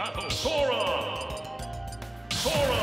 battle! Sora! Sora!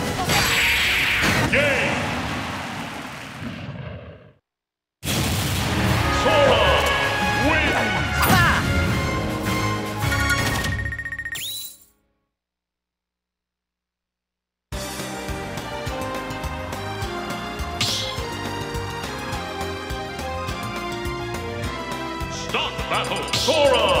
Sora!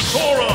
Sora!